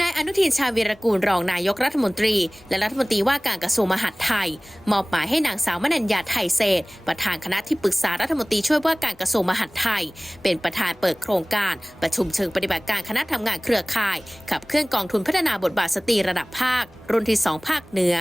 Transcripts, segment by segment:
นายอนุทินชาญวีรกูลรองนายกรัฐมนตรี และรัฐมนตรีว่าการกระทรวงมหาดไทย มอบหมายให้นางสาวมนัญญาไทยเศษ ประธานคณะที่ปรึกษารัฐมนตรีช่วยว่าการกระทรวงมหาดไทย เป็นประธานเปิดโครงการ ประชุมเชิงปฏิบัติการคณะทำงานเครือข่าย ขับเคลื่อนกองทุนพัฒนาบทบาทสตรีระดับภาค รุ่นที่ 2 ภาคเหนือ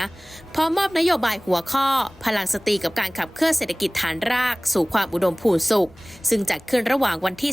พร้อมมอบนโยบายหัวข้อ พลังสตรีกับการขับเคลื่อนเศรษฐกิจฐานราก สู่ความอุดมพูนสุข ซึ่งจัดขึ้นระหว่างวันที่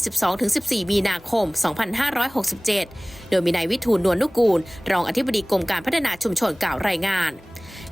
12-14 มีนาคม 2567 โดยมีนายวิทูลวลนุกูล รองอธิบดีกรมการพัฒนาชุมชนกล่าวรายงาน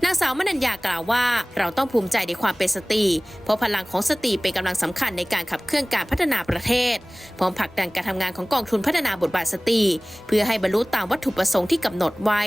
นางสาวมนัญญากล่าวว่า เราต้องภูมิใจในความเป็นสตรี เพราะพลังของสตรีเป็นกำลังสำคัญในการขับเคลื่อนการพัฒนาประเทศ พร้อมผลักดันการทำงานของกองทุนพัฒนาบทบาทสตรี เพื่อให้บรรลุตามวัตถุประสงค์ที่กำหนดไว้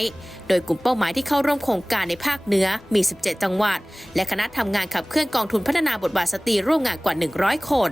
โดยกลุ่มเป้าหมายที่เข้าร่วมโครงการในภาคเหนือมี 17 จังหวัด และคณะทำงานขับเคลื่อนกองทุนพัฒนาบทบาทสตรีร่วมงานกว่า 100 คน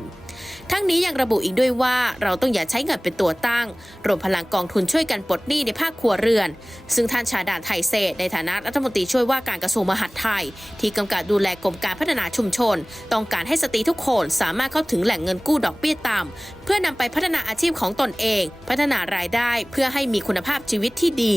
ทั้งนี้ยังระบุอีกด้วยว่าเราต้องอย่าใช้เงินเป็นตัวตั้ง รวมพลังกองทุนช่วยกันปลดหนี้ในภาคครัวเรือน ซึ่งท่านชาดาไทยเศษในฐานะรัฐมนตรีช่วยว่าการกระทรวงมหาดไทย ที่กำกับดูแลกรมการพัฒนาชุมชน ต้องการให้สตรีทุกคนสามารถเข้าถึงแหล่งเงินกู้ดอกเบี้ยต่ำเพื่อนำไปพัฒนาอาชีพของตนเอง พัฒนารายได้เพื่อให้มีคุณภาพชีวิตที่ดี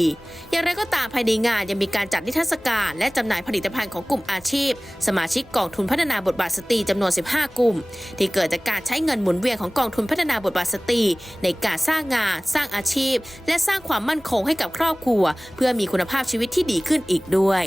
อย่างไรก็ตามภายในงานยังมีการจัดนิทรรศการ และจำหน่ายผลิตภัณฑ์ของกลุ่มอาชีพ สมาชิกกองทุนพัฒนาบทบาทสตรีจำนวน 15 กลุ่ม ที่เกิดจากการใช้เงินหมุนเวียนของกองทุนพัฒนาบทบาทสตรี ในการสร้างงาน สร้างอาชีพ และสร้างความมั่นคงให้กับครอบครัว เพื่อมีคุณภาพชีวิตที่ดีขึ้นอีกด้วย